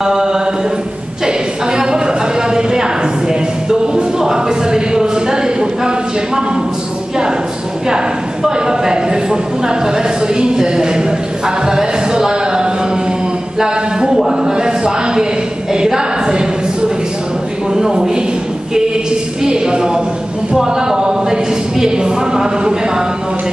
Uh, cioè, aveva, aveva, delle ansie dovuto a questa pericolosità del vulcano, dice mamma può scoppiare, può scoppiare. Poi vabbè, per fortuna attraverso internet, attraverso la, mm, la tv, attraverso anche, e grazie ai professori che sono qui con noi, che ci spiegano un po' alla volta e ci spiegano man mano come vanno le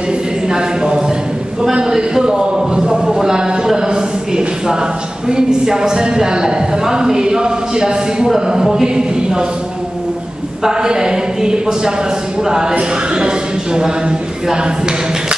determinate cose come hanno detto loro, purtroppo con la natura non si scherza, quindi siamo sempre allerta, ma almeno ci rassicurano un pochettino su vari eventi che possiamo rassicurare i nostri giovani. Grazie.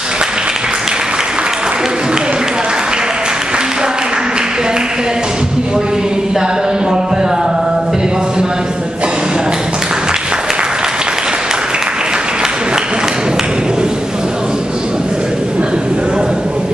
e tutti voi che mi invitate ogni volta per le vostre manifestazioni.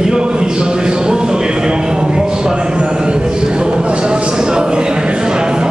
io mi sono reso conto che mi ho un po' spaventato questo è un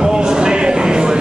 po' tecnico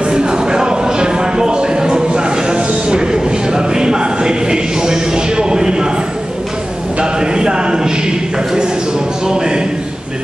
però c'è una cosa importante da due cose la prima è che come dicevo prima da 3000 anni circa queste sono zone le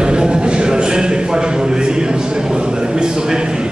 mondo cioè la gente qua ci vuole venire non si può andare questo perché?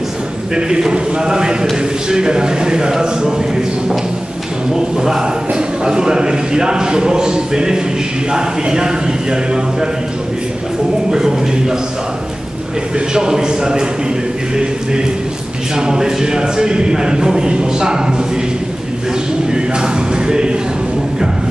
perché fortunatamente le elezioni veramente catastrofiche sono molto rare. Allora nel bilancio costi-benefici anche gli antichi avevano capito che comunque conveniva stare e perciò voi state qui perché le, le, diciamo, le generazioni prima di noi lo sanno che il Vesuvio, i Canto, i Grei sono vulcani,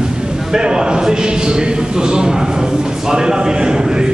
però hanno deciso che tutto sommato vale la pena correre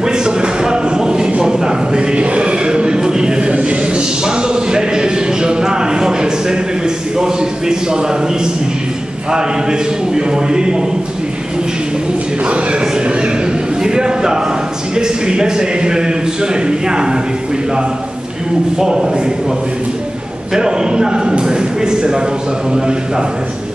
questo per un fatto molto importante che ve lo devo dire perché quando si legge sui giornali no, c'è sempre questi cosi spesso allarmistici ah il Vesuvio moriremo tutti 15 minuti eccetera eccetera. In realtà si descrive sempre l'eruzione pliniana che è quella più forte che può avvenire. Però in natura e questa è la cosa fondamentale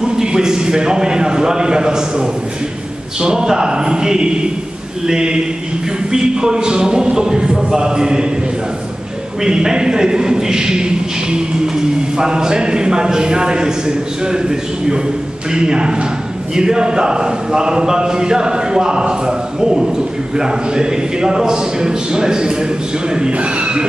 tutti questi fenomeni naturali catastrofici sono tali che le, i più piccoli sono molto più probabili dei più grandi. Quindi mentre tutti ci, ci fanno sempre immaginare questa eruzione del Vesuvio pliniana, in realtà la probabilità più alta, molto più grande, è che la prossima eruzione sia un'eruzione di, di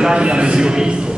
taglia meteorito.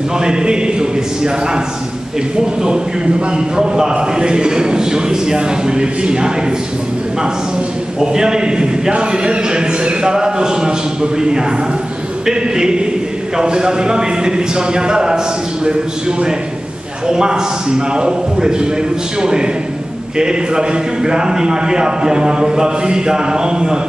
Non è detto che sia, anzi, è molto più improbabile che le eruzioni siano quelle pliniane che sono le massime. Ovviamente il piano di emergenza è tarato su una subpliniana perché cautelativamente bisogna tararsi sull'eruzione o massima oppure sull'eruzione che è tra le più grandi ma che abbia una probabilità non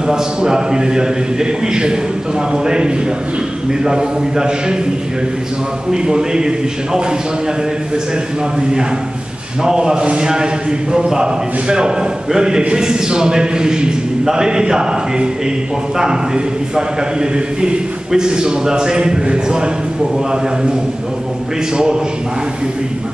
trascurabile di avvenire. E qui c'è tutta una polemica nella comunità scientifica perché ci sono alcuni colleghi che dicono no, bisogna tenere presente una pliniana no, la pliniana è più improbabile, però voglio dire, questi sono tecnicismi. La verità che è importante e vi fa capire perché queste sono da sempre le zone più popolate al mondo, compreso oggi ma anche prima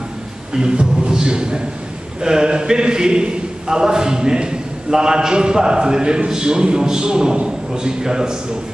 in proporzione, eh, perché alla fine la maggior parte delle eruzioni non sono così catastrofiche,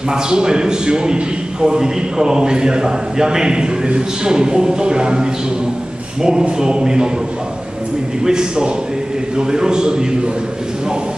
ma sono eruzioni piccole, di piccola o media taglia, mentre le eruzioni molto grandi sono molto meno probabili. Quindi questo è, è doveroso dirlo, perché sennò...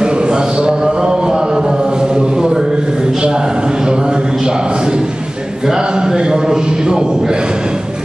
Allora, passo la parola al dottore Ricciardi, Giovanni Ricciardi, grande conoscitore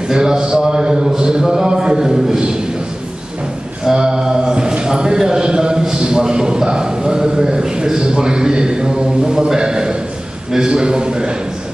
della storia dell'osservatorio e del vessillo. Uh, a me piace tantissimo ascoltarlo, spesso e volentieri non, non va bene le sue conferenze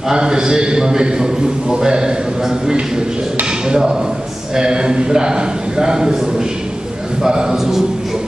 anche se lo metto più coperto, tranquillo, eccetera, però è un grande, grande conoscitore, ha fatto tutto,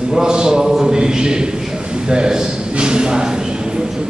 un grosso lavoro di ricerca, di testi, di immagini,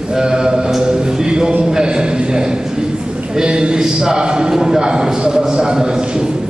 eh, di documenti inerti e li sta divulgando, sta passando a tutti.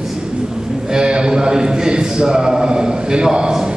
È una ricchezza enorme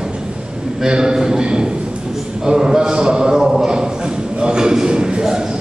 per tutti noi. Allora passo la parola a grazie.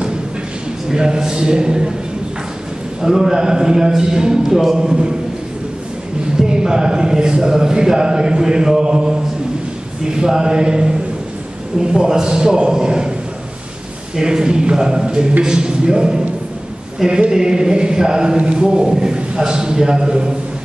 Grazie. Allora, innanzitutto il tema che mi è stato affidato è quello di fare un po' la storia eruttiva del Vesuvio e vedere Mercalli come ha studiato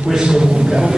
questo vulcano,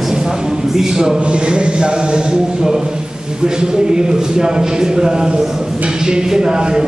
visto che Mercalli appunto in questo periodo stiamo celebrando il centenario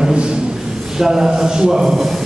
dalla sua morte.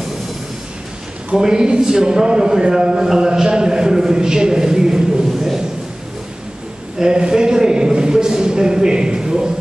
Come inizio, proprio per allacciarmi a quello che diceva il direttore, eh, vedremo in questo intervento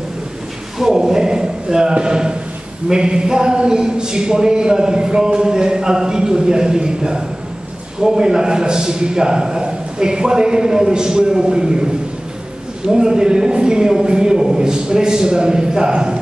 come eh, Meccani si poneva di fronte al titolo di attività, come l'ha classificata e quali erano le sue opinioni. Una delle ultime opinioni espresse da Meccani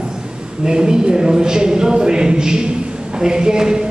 nel 1913 è che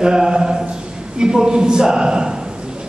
eh, ipotizzava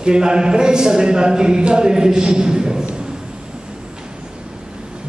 che la ripresa dell'attività del Vesuvio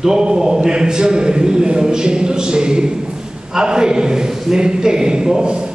dopo l'elezione del 1906 avrebbe nel tempo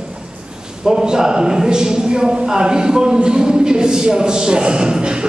portato il Vesuvio a ricongiungersi al Sole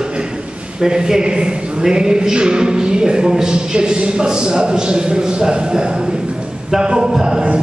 perché le energie emotive, come è successo in passato, sarebbero state tali da portare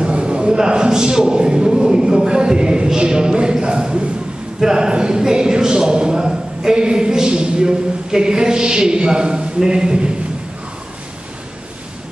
una fusione di un unico cratere, diceva Mercati, tra il vecchio Somma e il Vesuvio che cresceva nel tempo.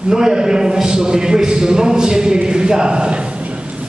Noi abbiamo visto che questo non si è verificato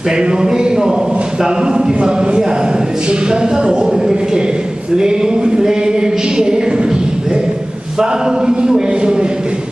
perlomeno dall'ultima pigliata del 79 perché le, le energie eruptive vanno diminuendo nel tempo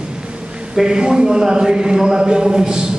per cui non, avremo, non abbiamo visto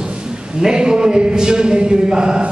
né con le elezioni medievali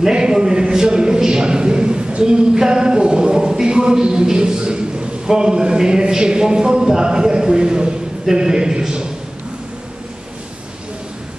né con le elezioni recenti un carbone di congiungersi con energie confrontabili a quello del vecchio Sole.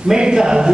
Mercati,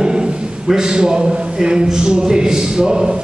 questo è un suo testo,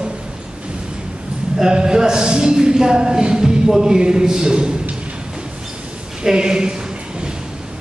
eh, classifica il tipo di eruzione e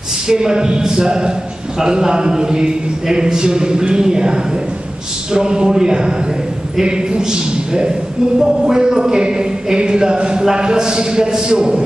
schematizza parlando di eruzioni lineari, stromboliane e fusive, un po' quello che è la, la classificazione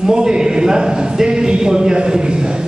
moderna del tipo di attività.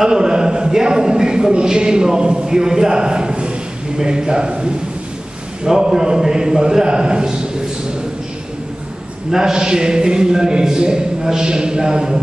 Allora, diamo un piccolo cenno biografico di Mercati, proprio per inquadrare questo personaggio. Nasce è milanese, nasce a Milano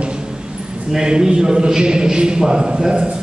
nel 1850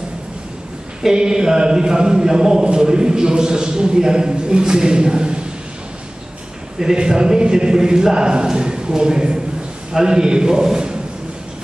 e eh, di famiglia molto religiosa studia in seminario ed è talmente brillante come allievo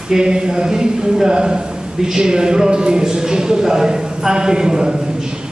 che addirittura diceva l'ordine sacerdotale anche con l'anticipo.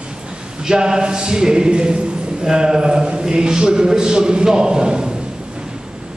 Già si vede eh, e i suoi professori notano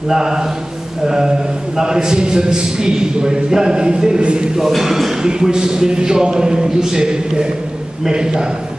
la, eh, la, presenza di spirito e il grande intelletto di questo, del giovane Giuseppe Mercato.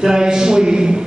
Tra i suoi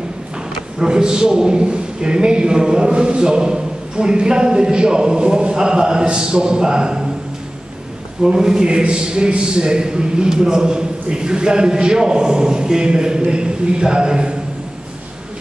professori che meglio lo valorizzò fu il grande geologo Abate Stoppani colui che scrisse il libro, il più grande geologo che ebbe l'Italia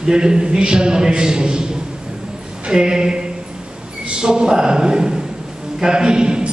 del XIX secolo. E Stoppani capì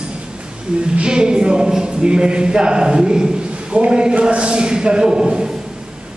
il genio di Mercalli come classificatore,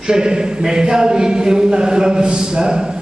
cioè Mercalli è un naturalista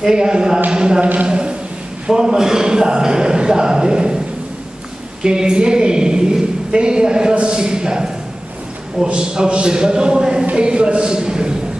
e ha una forma mentale tale che gli eventi tende a classificare, osservatore e classificatore.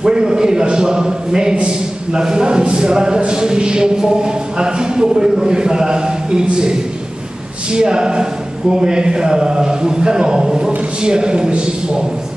Quello che la sua mens naturalista la trasferisce un po' a tutto quello che farà in seguito, sia come uh, vulcanologo, sia come sismologo.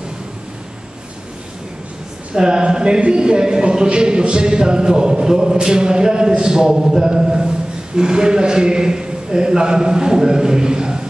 Uh, nel 1878 c'è una grande svolta in quella che eh, la cultura domenicale.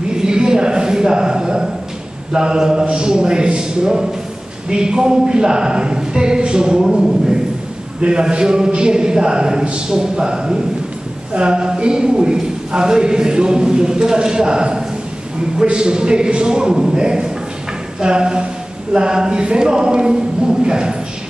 Gli viene affidata dal suo maestro di compilare il terzo volume della geologia d'Italia di Stoppani eh, in cui avrebbe dovuto trattare in questo terzo volume eh, la, i fenomeni vulcanici.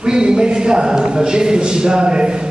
Quindi Mercato, facendosi dare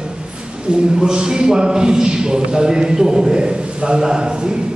un cospicuo anticipo dall'elettore Vallanti,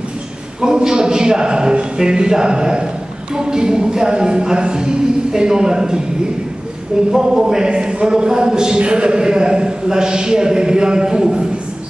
cominciò a girare per l'Italia tutti i vulcani attivi e non attivi un po' come collocandosi in quella la scia del Grand Tour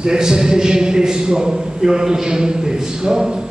del settecentesco e ottocentesco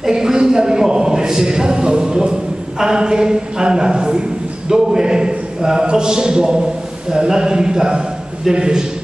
e quindi arrivò nel 78 anche a Napoli dove eh, osservò eh, l'attività del Vesuvio.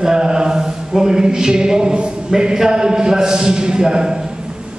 Uh, come vi dicevo, Meccani classifica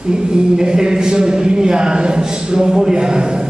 in, in elezione pliniana, stromboliana,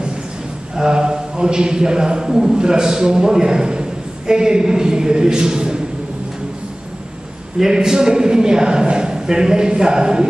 uh, oggi si chiama ultra stromboliana, ed erudire Vesuvio. L'elezione pliniana per Meccani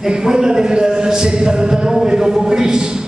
è quella del 79 d.C.,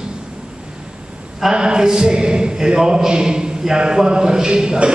anche se, e oggi è alquanto accettato,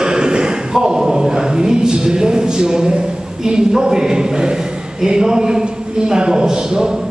colloca l'inizio dell'elezione in novembre e non in agosto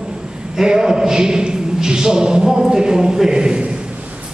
e oggi ci sono molte conferme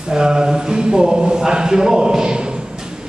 eh, tipo archeologico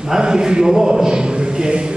ma anche filologico perché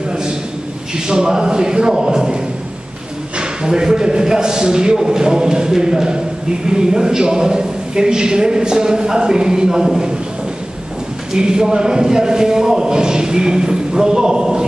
ci sono altre cronache come quella di Cassio Lione o quella di Plinio Giovane che dice che l'elezione avvenne in aumento. I ritrovamenti archeologici di prodotti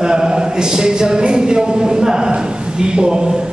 eh, essenzialmente autunnali, tipo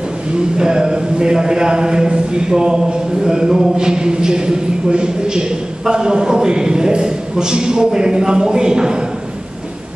eh, melagrane, tipo eh, noci di un certo tipo, eccetera, fanno propendere, così come una moneta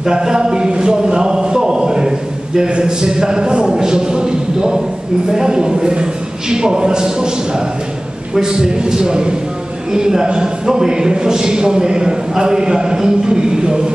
databile intorno a ottobre del 79 sotto Tito, l'imperatore ci porta a spostare queste elezioni in novembre, così come aveva intuito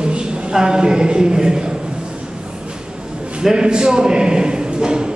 anche il mercato. L'elezione,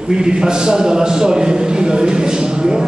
quindi passando alla storia effettiva del Vesuvio,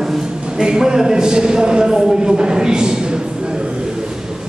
è quella del 79 d.C.,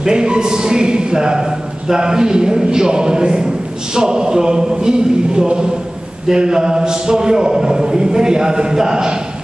ben descritta da Plinio il Giovane sotto invito del storiografo imperiale Tacito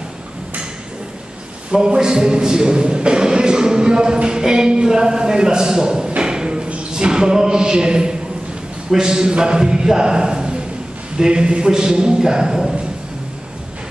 con questa edizione Vesuvio entra nella storia, si conosce l'attività di questo vulcano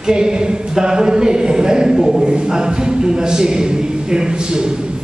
che da quell'epoca in poi ha tutta una serie di eruzioni,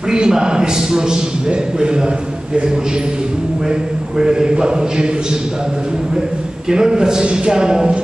prima esplosive, quella del 402, quella del 472, che noi classifichiamo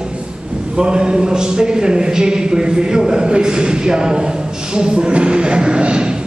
con uno spettro energetico inferiore a questo diciamo subluminare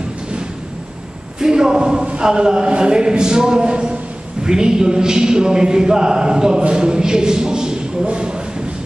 fino all'elezione finito il ciclo medievale intorno al XII secolo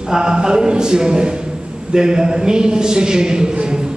all'elezione del 1630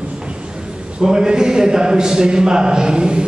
come vedete da queste immagini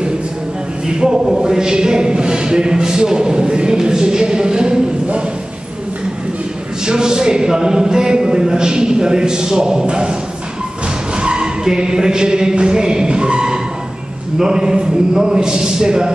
di poco precedente l'elezione del 1631 si osserva all'interno della cinta del Soma che precedentemente non, non esisteva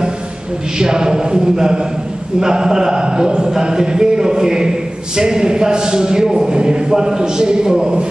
diciamo, un, un, apparato, tant'è vero che sempre Cassio nel IV secolo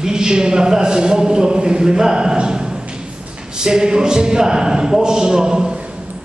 dice una frase molto emblematica. Se le cose grandi possono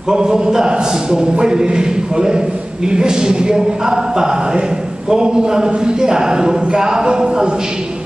confrontarsi con quelle piccole il Vesuvio appare con un anfiteatro cavo al cielo.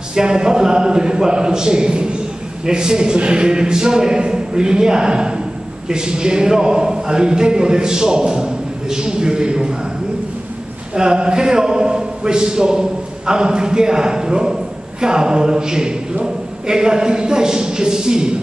Stiamo parlando del IV secolo, nel senso che l'edizione pliniana che si generò all'interno del Soma, Vesuvio dei Romani, eh, creò questo anfiteatro cavo al centro e l'attività è successiva,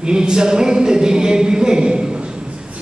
inizialmente di riempimento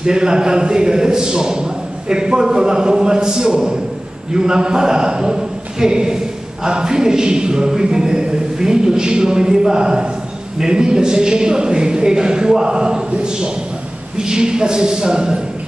della caldera del Soma e poi con la formazione di un apparato che a fine ciclo, quindi nel, finito il ciclo medievale, nel 1630 era più alto del Somma di circa 60 metri.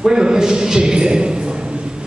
Quello che succede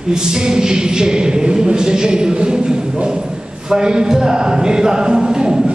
il 16 dicembre del 1631 fa entrare nella cultura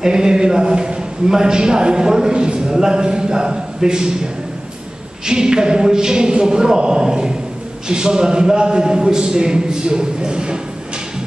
e nell'immaginario collettivo l'attività vesuviana. Circa 200 cronache ci sono arrivate di questa edizione,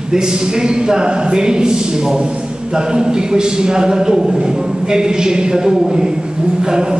descritta benissimo da tutti questi narratori e ricercatori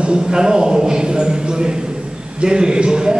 vulcanologi, tra virgolette, dell'epoca,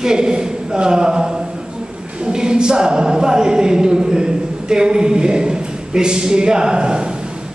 che uh, utilizzavano varie te teorie per spiegare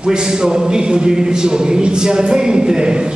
questo tipo di eruzioni, inizialmente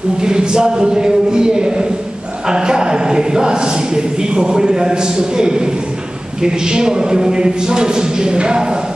utilizzando teorie arcaiche, classiche, tipo quelle aristoteliche, che dicevano che un'eruzione si generava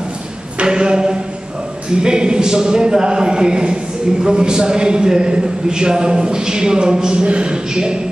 per uh, i venti sotterranei che improvvisamente diciamo, uscivano in superficie,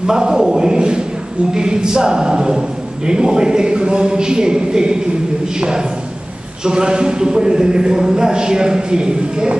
ma poi utilizzando le nuove tecnologie tecniche, diciamo, soprattutto quelle delle fornaci archetiche,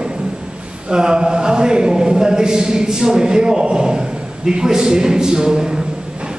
uh, avremo una descrizione teorica di questa edizione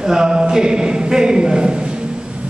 uh, che ben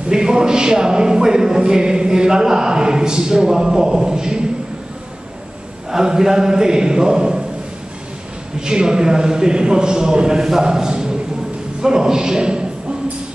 riconosciamo in quello che è la lapide che si trova a Portici, al Grandello, vicino al Grandello, Corso Garibaldi si conosce,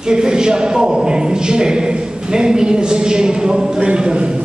che fece apporre il Viceré nel 1632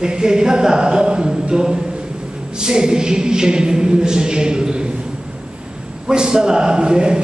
e che è datato appunto 16 dicembre 1630. Questa lapide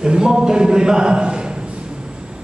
è molto emblematica,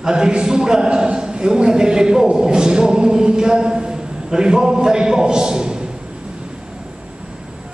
addirittura è una delle poche, se non l'unica, rivolta ai posteri.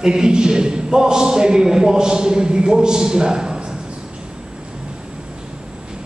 E dice, posteri o posteri di voi si tratta.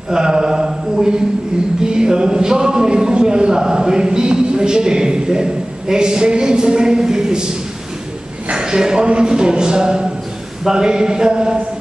Uh, un, il, un, giorno in cui all'anno, il dì precedente, è esperienze per il dì sì. Cioè ogni cosa va letta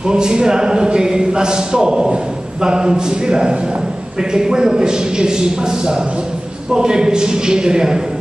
considerando che la storia va considerata perché quello che è successo in passato potrebbe succedere ancora.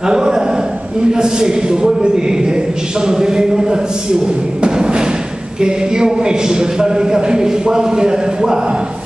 Allora in cassetto voi vedete ci sono delle notazioni che io ho messo per farvi capire quanto è attuale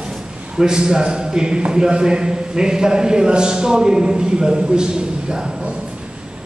questa epigrafe nel capire la storia emotiva di questo capo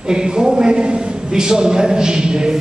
e come bisogna agire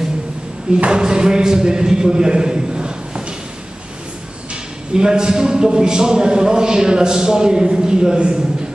in conseguenza del tipo di attività. Innanzitutto bisogna conoscere la storia evolutiva del Buddha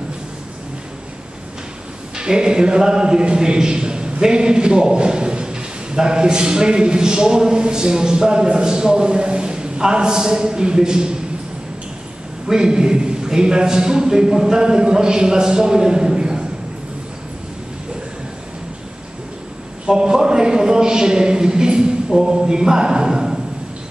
e la recita 20 volte da che splende il sole, se non sbaglia la storia, alse il Vesuvio. Quindi è innanzitutto importante conoscere la storia del Buddha Occorre conoscere il tipo di magma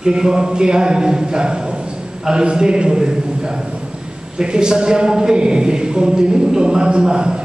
che, che ha il bucato all'interno del bucato, perché sappiamo bene che il contenuto magmatico,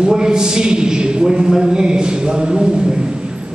vuoi il silice, vuoi il magnesio, l'allume,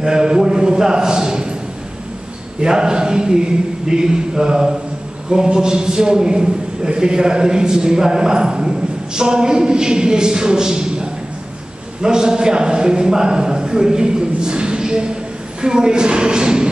eh, vuoi il potassio e altri tipi di uh, composizioni eh, che caratterizzano i vari magmi, sono indici di esplosività noi sappiamo che l'umano più è ricco in silice, più è esplosivo,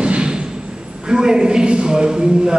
più è ricco in,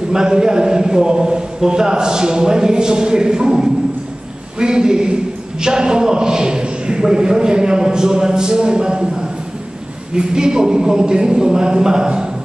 in materiali tipo potassio o magnesio, più è fluido. Quindi già conoscere quello che noi chiamiamo zonazione matematica, il tipo di contenuto matematico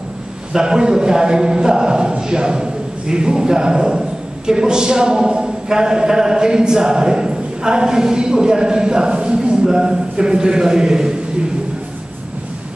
da quello che ha aiutato diciamo, il vulcano che possiamo car caratterizzare anche il tipo di attività futura che potrebbe avere il Buddha.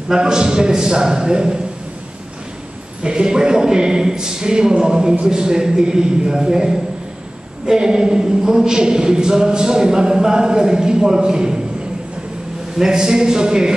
La cosa interessante è che quello che scrivono in queste epigrafe è un concetto di isolazione matematica di tipo alchemico, nel senso che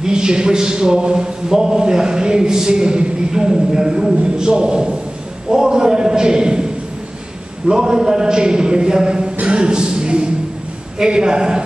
dice questo monte a pieni seno di bitume, allumi, solo, oro e argento, l'oro e l'argento che gli alchimisti era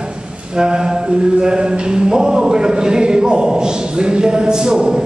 uh, il, modo per ottenere l'opus, l'interazione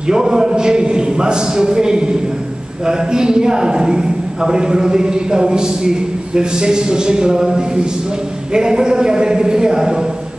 di oro argento, maschio femmina, uh, ignari, avrebbero detto i taoisti del VI secolo a.C., era quello che avrebbe creato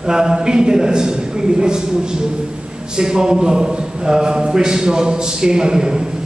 uh, l'interazione, quindi l'espulsione, secondo uh, questo schema di oro.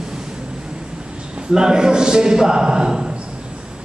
L'aver osservato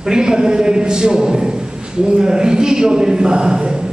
prima dell'elezione un ritiro del mare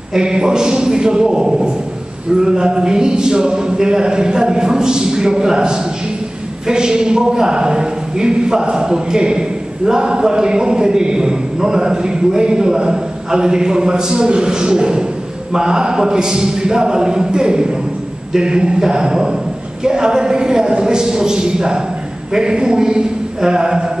e poi subito dopo l'inizio dell'attività di flussi piroclastici fece invocare il fatto che l'acqua che non vedevano, non attribuendola alle deformazioni del suolo, ma acqua che si infilava all'interno del vulcano, che avrebbe creato l'esplosività, per cui eh,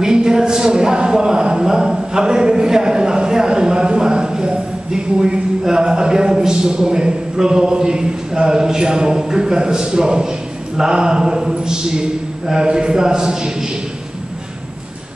l'interazione acqua-magma avrebbe creato la freata magmatica di cui eh, abbiamo visto come prodotti eh, diciamo, più catastrofici, lava, flussi eh, eccetera.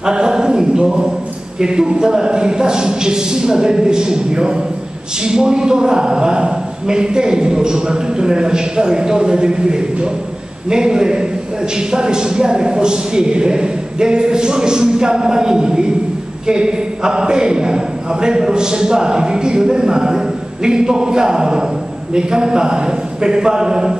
A tal punto che tutta l'attività successiva del Vesuvio si monitorava mettendo, soprattutto nella città Vittoria del Greto, nelle eh, città vesuviane costiere, delle persone sui campanili che appena avrebbero osservato il ritiro del mare rintoccavano le campane per far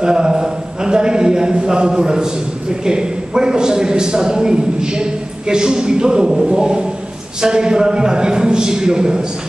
uh, andare via la popolazione, perché quello sarebbe stato un indice che subito dopo sarebbero arrivati i flussi piroclastici.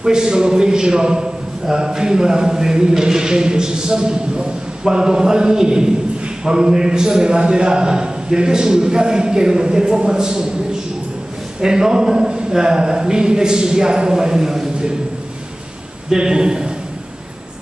Questo lo fecero uh, fino nel 1861, quando Palmieri, con un'eruzione laterale del Vesuvio, capì che erano deformazioni del suolo e non eh, l'ingresso di acqua marina del, del vulcano.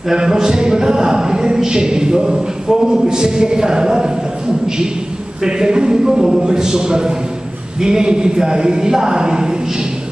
Eh, prosegue da Davide dicendo comunque se ti è cara la vita fuggi perché è l'unico modo per sopravvivere. Dimentica i lari eccetera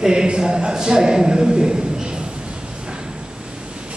e eh, se hai di te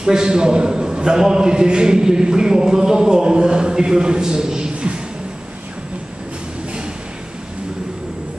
questo da molti definito il primo protocollo di protezione. Civile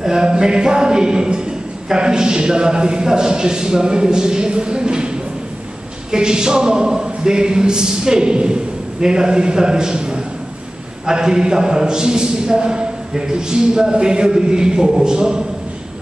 eh, Mercalli capisce dall'attività successiva al 1631 che ci sono degli schemi nell'attività vesuviana, attività parossistica, effusiva, periodi di riposo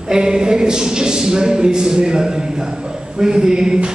e, e successiva ripresa dell'attività. Quindi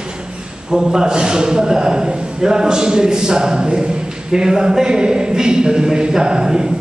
con base solfatarie e la cosa interessante che nella breve vita di Mercalli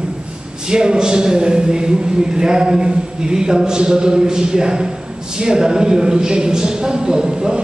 sia negli ultimi tre anni di vita all'osservatorio vesuviano, sia dal 1878,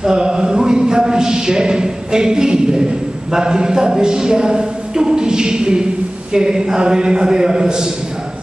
eh, lui capisce e vive l'attività vesuviana tutti i cicli che aveva, aveva classificato.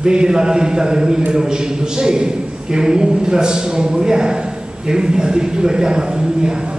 Vede l'attività del 1906, che è un ultrastromboliano, che lui addirittura chiama pliniana,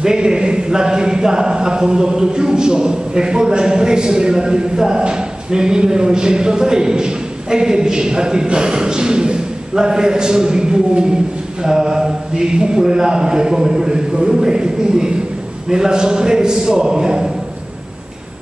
vede l'attività a condotto chiuso e poi la ripresa dell'attività nel 1913 e che dice? Attività possibile, la creazione di tuoni uh, di cupole labile come quelle di Columbretti, quindi nella sua breve storia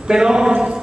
però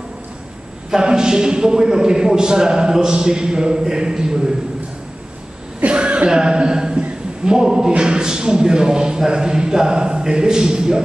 capisce tutto quello che poi sarà lo specchio erutivo del vita. Uh, molti studiano l'attività del Vesuvio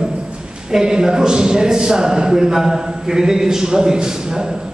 e la cosa interessante, quella che vedete sulla destra,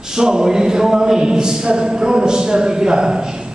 sono i ritrovamenti cronostratigrafici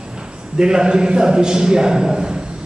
dell'attività vesuviana,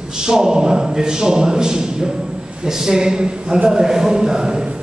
somma del somma Vesuvio, e se andate a contare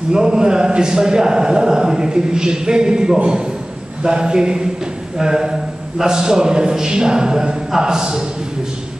non è sbagliata la lapide che dice 20 volte da che eh, la storia avvicinata asse di Vesuvio.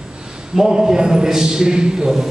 Molti hanno descritto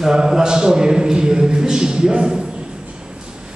eh, la storia evolutiva del Vesuvio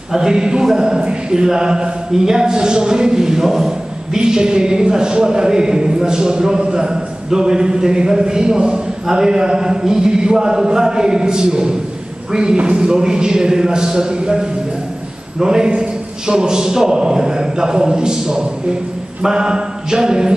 Addirittura Ignazio Sorrentino dice che in una sua caverna, in una sua grotta dove teneva il vino, aveva individuato varie edizioni. Quindi l'origine della stratigrafia non è solo storia da fonti storiche, ma già nel,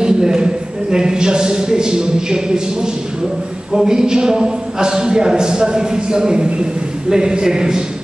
nel XVII-XVIII secolo cominciano a studiare stratificamente le erosioni.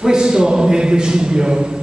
Questo è Vesuvio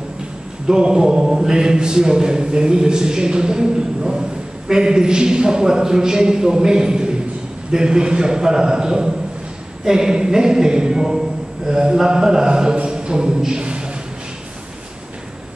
dopo l'elezione del 1631, perde circa 400 metri del vecchio apparato e nel tempo eh, l'apparato comincia.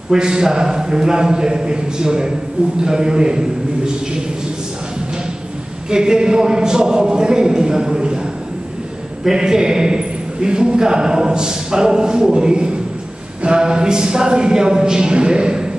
Questa è un'altra eruzione ultraviolenta del 1660 che terrorizzò fortemente i napoletani perché il vulcano sparò fuori uh, cristalli di argille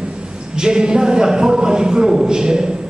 geminati a forma di croce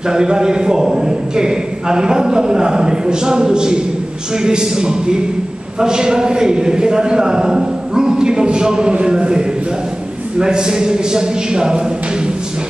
tra le varie forme che arrivando a Napoli posandosi sui vestiti faceva credere che era arrivato l'ultimo giorno della terra nel senso che si avvicinava all'inizio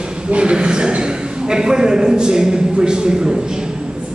e quello era un segno di queste croci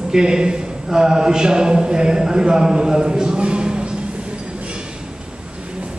che uh, diciamo eh, arrivavano dal vestito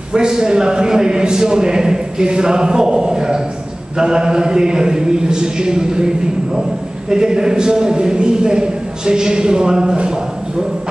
Questa è la prima edizione che trabocca dalla candela del 1631 ed è l'edizione del 1694,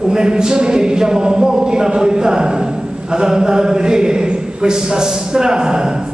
un'edizione che richiama molti napoletani ad andare a vedere questa strana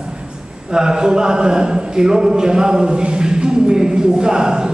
uh, colata che loro chiamavano di bitume infuocato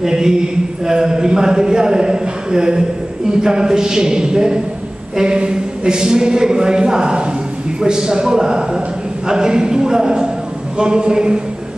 e di, uh, di materiale uh, incandescente e, e si mettevano ai lati di questa colata addirittura con,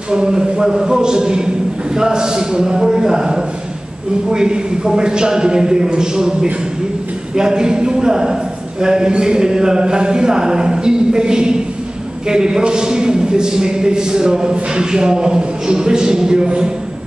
con qualcosa di classico napoletano in cui i commercianti vendevano sorbetti e addirittura eh, il, il cardinale impedì che le prostitute si mettessero diciamo, sul Vesuvio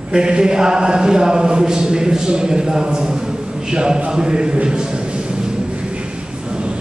perché attiravano queste, le persone che andavano diciamo, a vedere questa.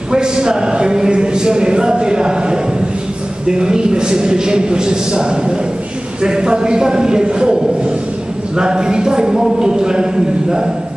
Questa è un'edizione laterale del 1760 per farvi capire come l'attività è molto tranquilla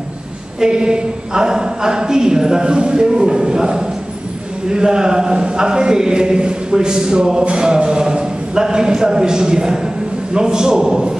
e attira da tutta Europa la, a vedere uh, l'attività vesuviana. Non solo,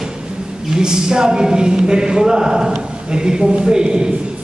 gli scavi di Ercolano e di Pompei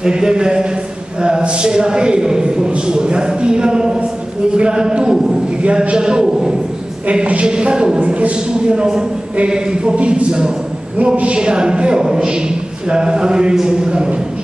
e del uh, Serapeo di Console attirano un gran tour di viaggiatori e ricercatori che studiano e ipotizzano nuovi scenari teorici eh, a livello vulcanoso.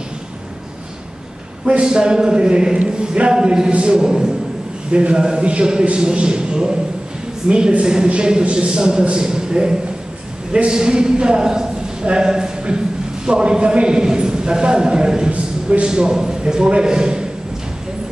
Questa è una delle grandi edizioni del XVIII secolo, 1767, descritta eh, pittoricamente da tanti artisti, questo è Polese.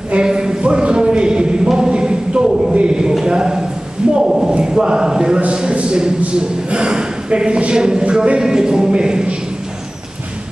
E poi troverete di molti pittori d'epoca molti quadri della stessa edizione, perché c'è un fiorente commercio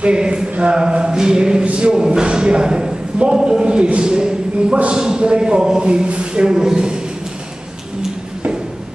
che, uh, di edizioni musicali molto richieste in quasi tutte le corti europee.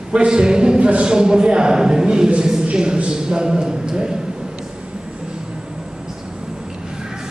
Questo è l'ultra scomboliale del 1779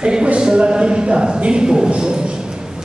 e questa è l'attività di riposo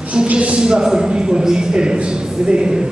successiva a quel tipo di elezione. Vedete,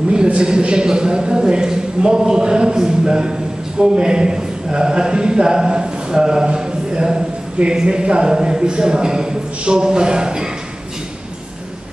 1783 molto tranquilla come uh, attività uh, che nel caso che chiamavano soffragati.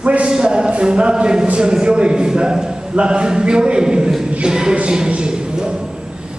Questa è un'altra edizione violenta, la più violenta del XVIII secolo,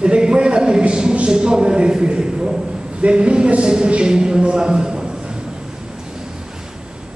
ed è quella che discusse Torre del Greco del 1794.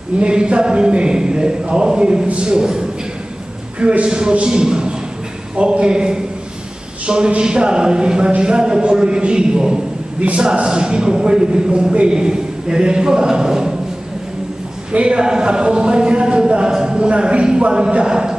Inevitabilmente a ogni edizione più esplosiva o che sollecitava nell'immaginario collettivo disastri tipo quelli di Pompei e del Corano era accompagnato da una ritualità,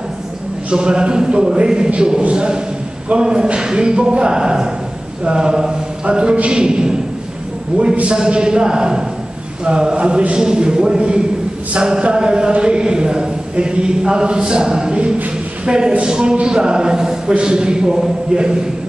soprattutto religiosa, con invocare uh, patrocini, vuoi di San Gennaro uh, al Vesuvio, vuoi di saltare all'Allegria e di altri santi per scongiurare questo tipo di attività.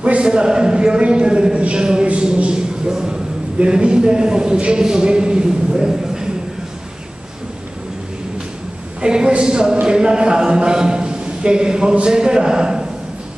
Questa è la più violenta del XIX secolo, del 1822, e questa è la calma che conserverà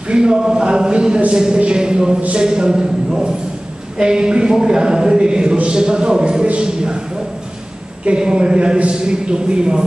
fino al 1771 e in primo piano vedete l'osservatorio vesuviano che come vi ha descritto prima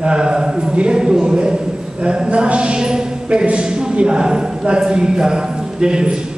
eh, il direttore eh, nasce per studiare l'attività del Gesù.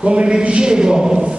Come vi dicevo,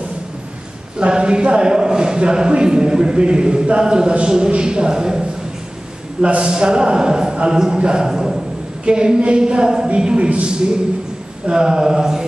l'attività è tranquilla in quel periodo, tanto da sollecitare la scalata al vulcano che è meta di turisti uh,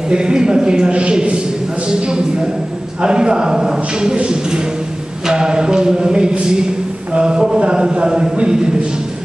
e prima che nascesse la seggiovia arrivavano sul Vesuvio con mezzi uh, portati dalle guide Vesuvio.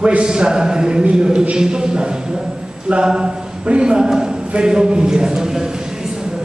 Questa è nel 1880 la prima ferrovia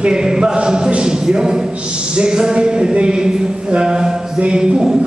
che va sul Vesuvio dei, dei, uh, dei Cook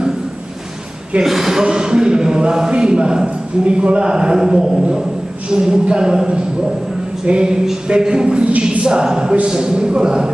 che costruirono la prima funicolare al mondo su un vulcano attivo e per pubblicizzare questa funicolare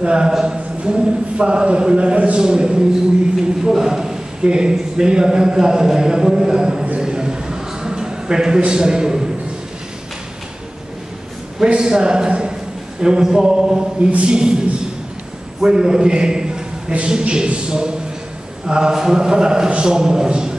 uh, fu fatta quella canzone con cui il funicolare che veniva cantata dai napoletani per questa ricorrenza. Questa è un po' in sintesi quello che è successo alla Palazzo Somma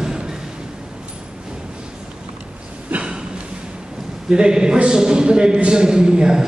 Vedete, questo sono tutte le visioni criminali.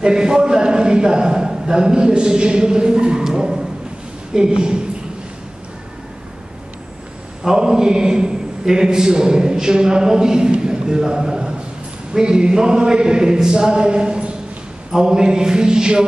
E poi l'attività dal 1631 in giù. A ogni elezione c'è una modifica dell'apparato. Quindi non dovete pensare a un edificio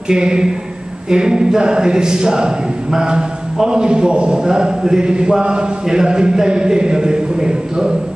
che erutta ed è stabile, ma ogni volta, vedete qua è l'attività interna del conetto,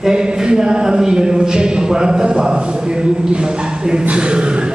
e fino al 1944 che è l'ultima elezione.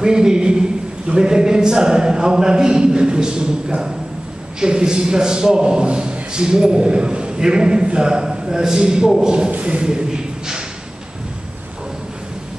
Quindi dovete pensare a una vita di questo vulcano, cioè che si trasforma, si muove, erutta, eh, si riposa e via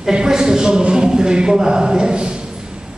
E queste sono tutte le colate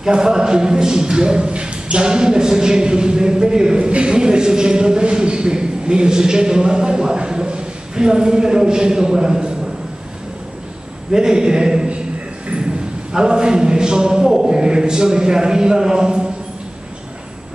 che ha fatto il Vesuvio dal 1600, del periodo 1613-1694 fino al 1944. Vedete, alla fine sono poche le elezioni che arrivano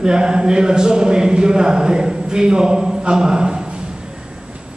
nella zona meridionale fino a mare.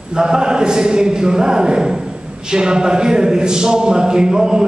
La parte settentrionale c'è la barriera del Somma che non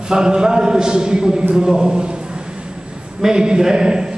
fa arrivare questo tipo di prodotto, mentre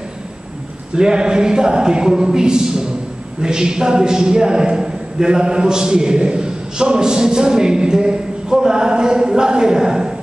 le attività che colpiscono le città vesuviane della costiere sono essenzialmente colate laterali,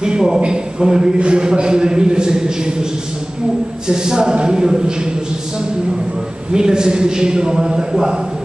tipo come vi ho fatto del 1761, 60, 1861, 1794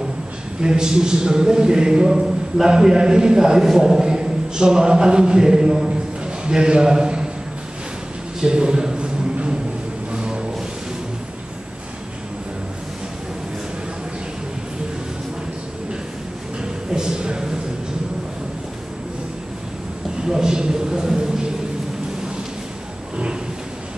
che discusse per greco, la cui attività e poche sono all'interno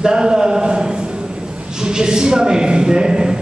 Dalla, successivamente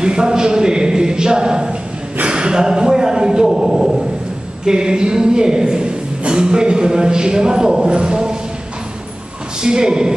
vi faccio vedere che già da due anni dopo che i Lumiere inventano il cinematografo si vede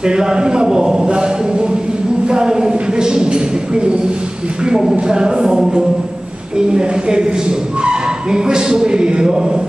per la prima volta il vulcano Vesuvio e quindi il primo vulcano al mondo in eruzione. In questo periodo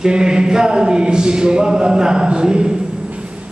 che Mercalli si trovava a Napoli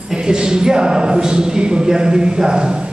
e che studiava questo tipo di attività,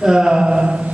eh,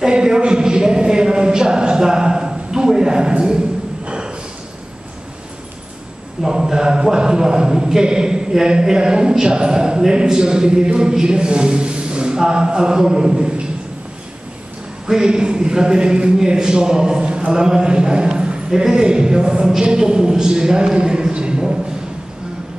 ebbe origine, erano già da due anni, no, da quattro anni, che eh, era cominciata l'elezione che diede origine poi al Colombo. Qui i fratelli minieri sono alla marina e vedete a un certo punto si vede anche nell'ultimo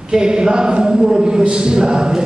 che l'accumulo di queste lave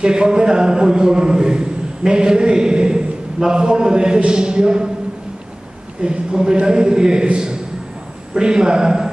che formeranno poi il Columbia. Mentre vedete la forma del Vesuvio è completamente diversa. Prima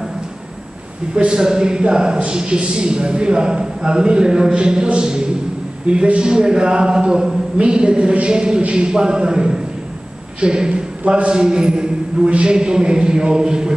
di questa attività successiva, fino al 1906, il Vesuvio era alto 1350 metri cioè quasi 200 metri oltre quell'altore,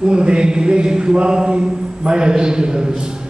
uno dei livelli più alti mai raggiunti da nessuno.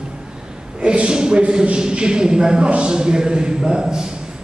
E su questo ci fu una grossa diatriba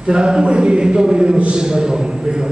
tra due direttori dell'osservatorio, quello,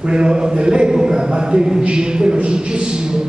quello dell'epoca, Matteucci, e quello successivo,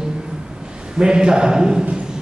Mercalli,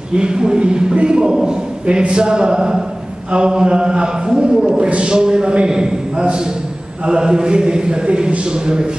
in cui il primo pensava a un accumulo per sollevamento in base alla teoria crateri di sollevamento,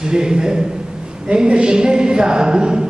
vedete? E invece Mercalli,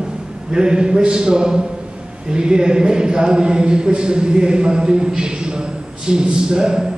questo è l'idea di Mercalli, mentre questa è l'idea di Matteucci sulla sinistra,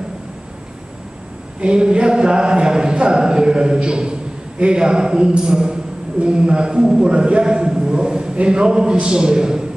e in realtà è applicata per aveva ragione. Era un, una cupola di accumulo e non di sollevamento.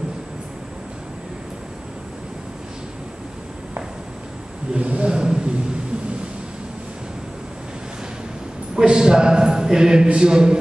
Questa è l'elezione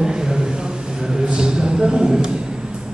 del 72,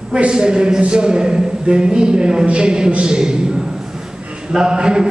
questa è l'elezione del 1906, la più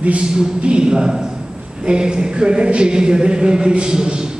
distruttiva e più energetica del XX secolo,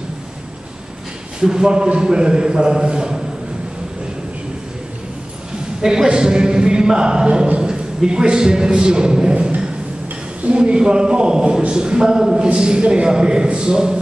più forte di quella del 44. E questo è il filmato di questa eruzione unico al mondo, questo filmato che si riteneva perso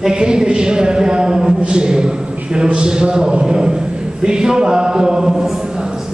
e che invece noi abbiamo nel museo dell'osservatorio ritrovato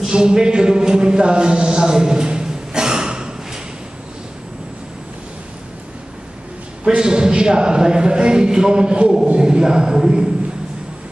su un vecchio documentario americano. Questo fu girato dai fratelli Troncone di Napoli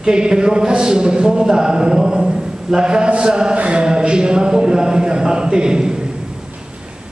che per l'occasione fondarono la casa eh, cinematografica Partente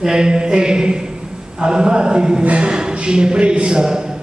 eh, e armati di una cinepresa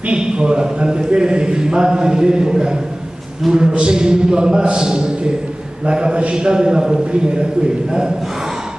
piccola, tant'è vero che i filmati dell'epoca durano 6 minuti al massimo perché la capacità della bobina era quella,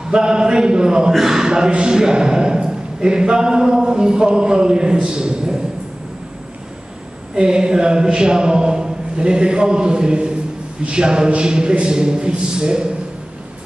va, prendono la vesuviana e vanno incontro all'emissione e eh, diciamo tenete conto che diciamo le cineprese sono fisse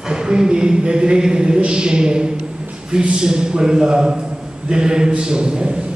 e quindi vedrete delle scene fisse di quella dell'eruzione.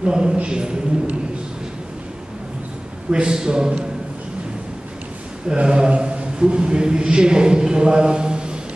No non c'era questo uh, dicevo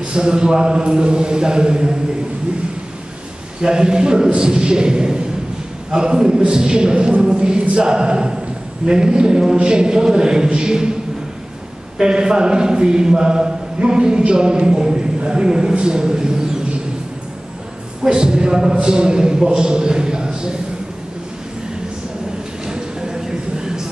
è stato trovato un documentario degli anni e addirittura queste scene, alcune di queste scene furono utilizzate nel 1913 per fare il film Gli ultimi giorni di Pompei, la prima edizione ultimi giorni. Questa è l'evacuazione del bosco delle case,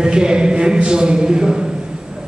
perché le edizioni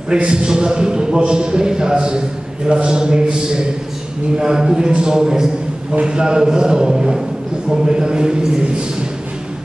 prese soprattutto il bosco delle case e la sommesse in alcune zone montato oratorio fu completamente immenso.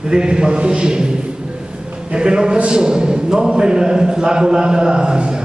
Vedete quanto c'è? E per l'occasione, non per la colata laica,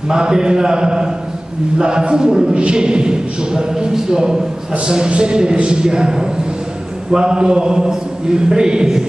ma per l'accumulo di ceneri, soprattutto a San Giuseppe Vesuviano, quando il prete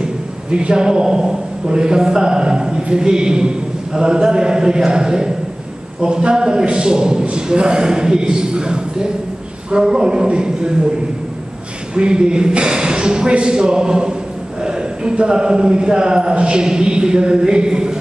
richiamò con le campane i fedeli andare a pregare, 80 persone che si trovavano in chiesa notte crollò il tetto e morì. Quindi su questo eh, tutta la comunità scientifica dell'epoca,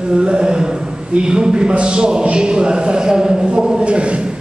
eh, i gruppi massonici attaccavano fortemente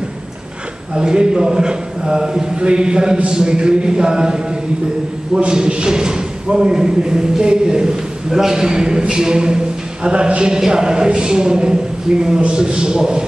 a livello uh, il clericalismo e i clericali perché dite voi siete scemi, come vi permettete nell'altra direzione ad accettare persone in uno stesso posto,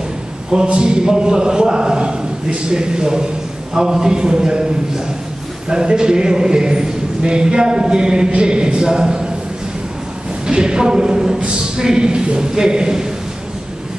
consigli molto attuali rispetto a un tipo di attività. Tant'è vero che nei piani di emergenza c'è proprio scritto che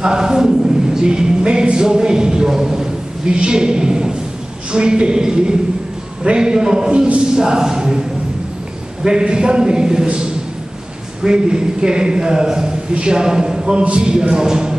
alcuni di mezzo metro di cenni sui tetti rendono instabile verticalmente strutture quindi che eh, diciamo, consigliano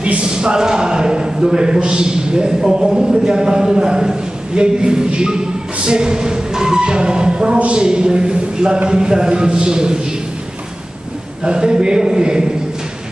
di sparare dove è possibile o comunque di abbandonare gli edifici se diciamo, prosegue l'attività di di cibo. Tant'è vero che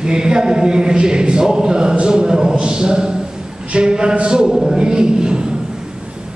nei piani di emergenza, oltre alla zona rossa, c'è una zona limitrofa,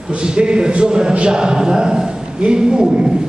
cosiddetta zona gialla, in cui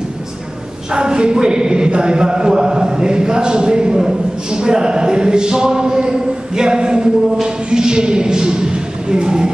anche quelle da evacuare nel caso vengono superate delle soglie di accumulo di ceneri quindi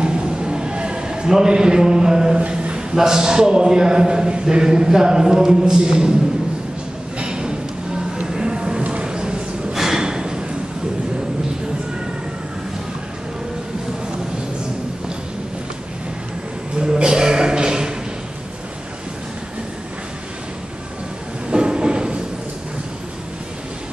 non è che non, la storia del vulcano non insegna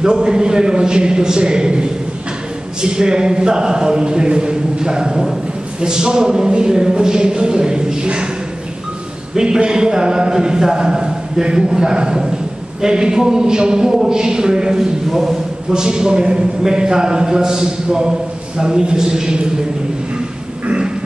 dopo il 1906 si crea un tappo all'interno del vulcano e solo nel 1913 riprenderà l'attività del vulcano e ricomincia un nuovo ciclo eruttivo, così come Mercalli classificò dal 1631.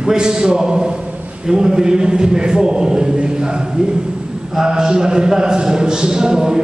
Questo è una delle ultime foto del Mercalli sulla terrazza dell'osservatorio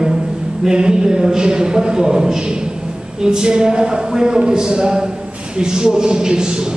nel 1914 insieme a quello che sarà il suo successore,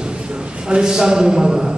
Alessandro Mallà.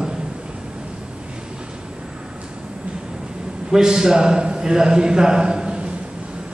Questa è l'attività,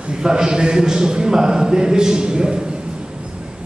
vi faccio vedere questo filmato, del Vesuvio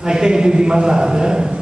ai tempi di Malladra.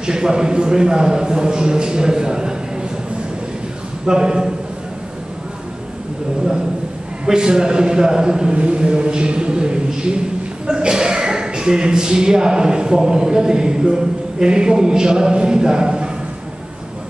C'è qualche problema sulla sicurezza. Va bene. Questa è l'attività del 1913 che si riapre il fondo accademico e ricomincia l'attività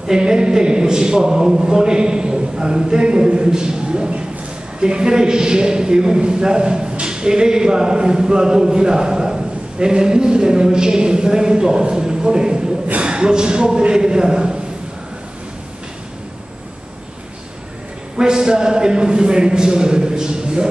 e nel tempo si forma un conetto all'interno del residuo che cresce, erutta, eleva il plateau di lava e nel 1938 il conetto lo si può vedere da Questa è l'ultima edizione del Vesuvio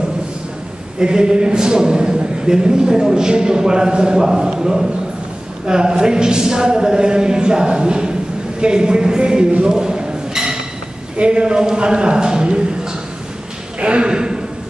ed è l'edizione del 1944 eh, registrata dagli americani che in quel periodo erano a Napoli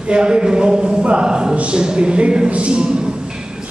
e avevano occupato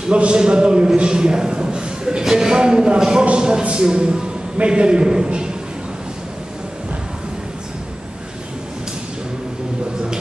l'osservatorio vesuviano per fare una postazione meteorologica.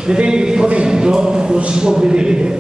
Vedete il conetto, lo si può vedere,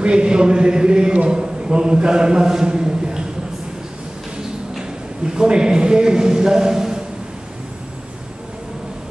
qui trovate il greco con un calammato in primo piano. Il conetto che è unita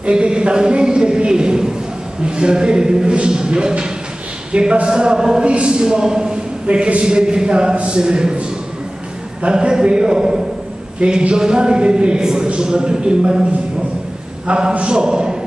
ed è talmente pieno il cratere del Vesuvio che bastava pochissimo perché si verificasse l'erosione. Tant'è vero che i giornali del greco, soprattutto il mattino, accusò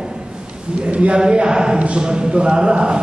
gli alleati, soprattutto la RAF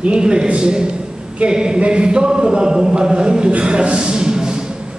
inglese, che nel ritorno dal bombardamento di Cassino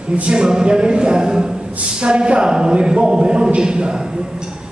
insieme agli americani scaricavano le bombe non gettate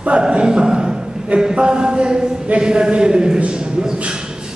parte in mare e parte nel cratere del Vesuvio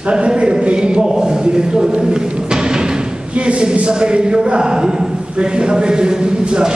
tant'è vero che in bocca il direttore del libro chiese di sapere gli orari perché avrebbero utilizzato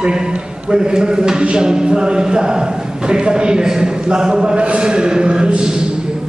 per quelle che noi diciamo travettare per capire la propagazione delle notizie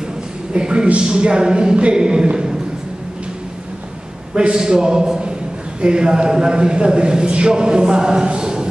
e quindi studiare l'intero del. Questa è l'attività la, del 18 marzo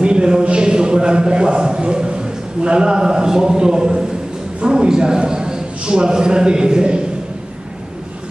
1944, una lava molto fluida su al cratere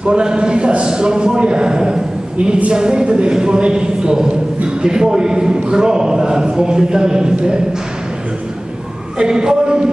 con l'attività stromboliana inizialmente del conetto che poi crolla completamente e poi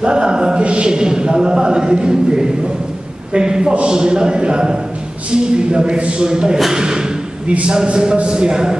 la lava che scende dalla valle dell'inferno per il fosso della Vetrana si infila verso i paesi di San Sebastiano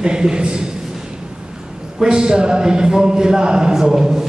e Terzino. Questo è il fronte lavico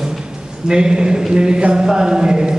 nelle campagne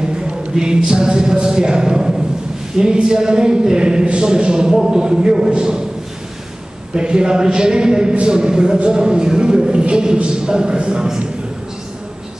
di San Sebastiano. Inizialmente le persone sono molto curiose perché la precedente edizione di quella zona fu nel 1876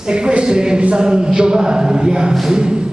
e questi stanno i giovani di altri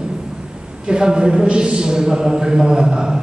che fanno le processioni e vanno per malata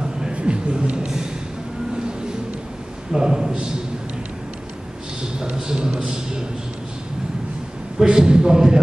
no, no, questo si stati solo passeggiati questo è il ponte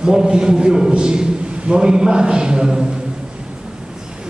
molti curiosi non immaginano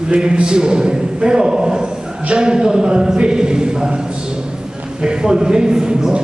l'edizione però già intorno al 20 marzo e poi il 21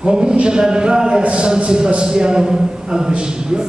comincia ad arrivare a San Sebastiano al Vesuvio.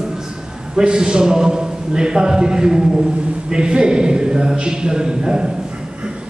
Queste sono le parti più periferiche della cittadina.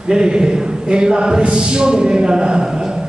Vedete, e la pressione della lava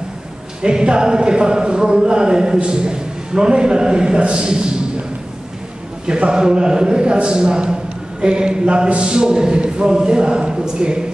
è tale che fa crollare queste case. Non è l'attività sismica che fa crollare le case, ma è la pressione del fronte alto che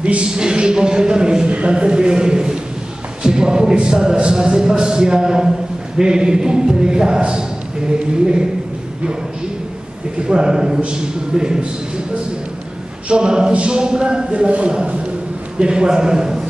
distrugge completamente, tant'è vero che se qualcuno è stato a San Sebastiano vede che tutte le case e le villette di oggi, e che poi hanno costruito bene San Sebastiano, sono al di sopra della colonna del 49.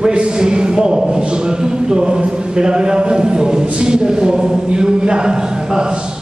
questi morti, soprattutto per aver avuto un sindaco illuminato, capace,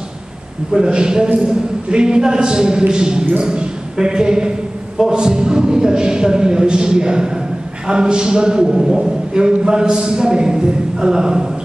in quella cittadina, ringraziano il Vesuvio perché forse l'unica cittadina vesuviana a misura d'uomo e urbanisticamente all'avanti.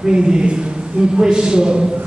Quindi in questo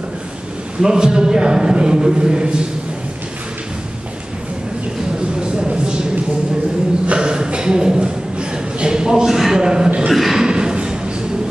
non ce dobbiamo che e posto 40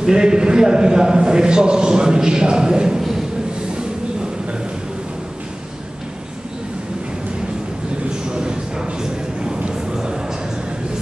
vedete qui arriva il costo principale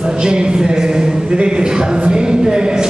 la gente vedete talmente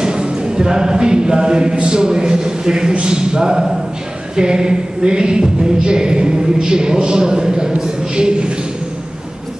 tranquilla l'elezione diffusiva che le vittime in genere, come dicevo, sono per carnefici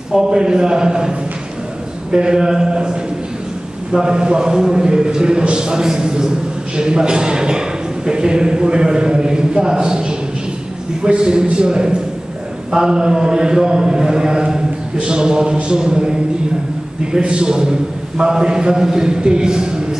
o per, per vabbè, qualcuno che per lo spavento c'è rimasto perché voleva rimanere in casa, eccetera, Di questa edizione parlano gli agronomi italiani che sono morti solo una ventina di persone, ma per cadute testi di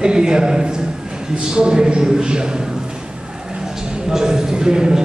e via di scorreggio diciamo. Vabbè ti fermo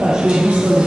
ah c'è un gusto del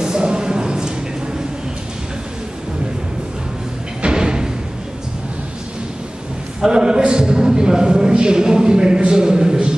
allora questa è l'ultima come dicevo l'ultima episodio del questo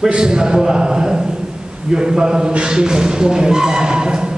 questa è una colata io ho fatto lo schema come è fatta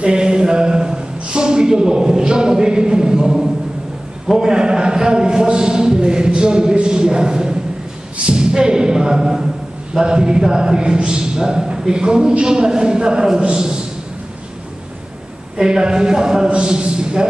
e uh, subito dopo, giorno 21 come accade in quasi tutte le edizioni vesuviane, si ferma l'attività diffusiva e comincia un'attività parossistica. E l'attività parossistica,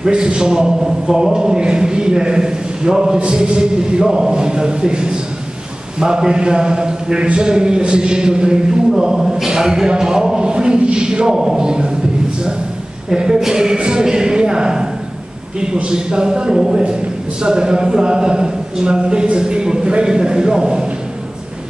queste sono colonne di oltre 6-7 km d'altezza, ma per l'elezione 1631 arriviamo a oltre 15 km d'altezza e per l'elezione femminile tipo 79 è stata calcolata un'altezza tipo 30 km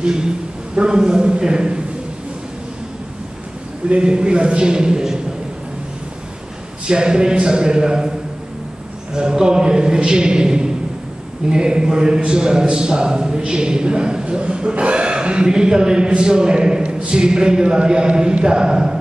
di plum vedete qui la gente si attrezza per eh, togliere le ceneri in, con l'elezione alle spalle, le ceneri in alto finita l'elezione si riprende la viabilità.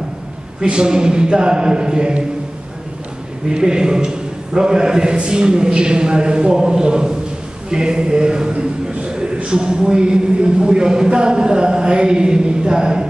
Qui sono i militari perché ripeto proprio a Terzino c'è un aeroporto che, eh, cui, in cui 80 aerei militari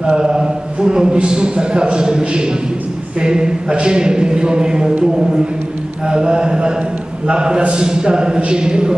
uh, furono distrutti a causa dei ceneri, che la cenere dentro nei motori, uh, la, la, la dei ceneri,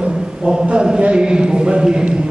80 aerei bombardieri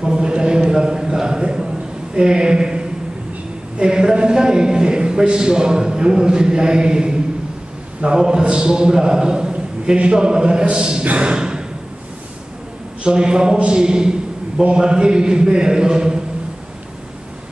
completamente rappresentati e, e praticamente questo è uno degli aerei una volta sgombrato, che ritorna da Cassino. Sono i famosi bombardieri di Berlo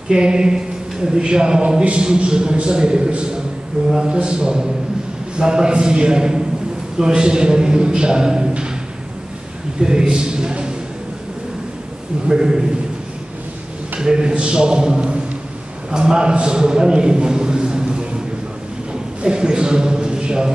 che eh, diciamo distrussero, come sapete questa è un'altra storia, la pazzia si erano rinunciati i tedeschi in quel periodo. Vedete insomma a marzo con la lingua e questo diciamo,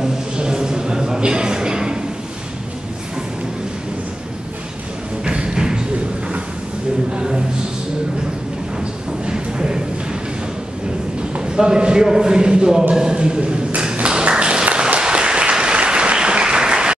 Vabbè, io ho finito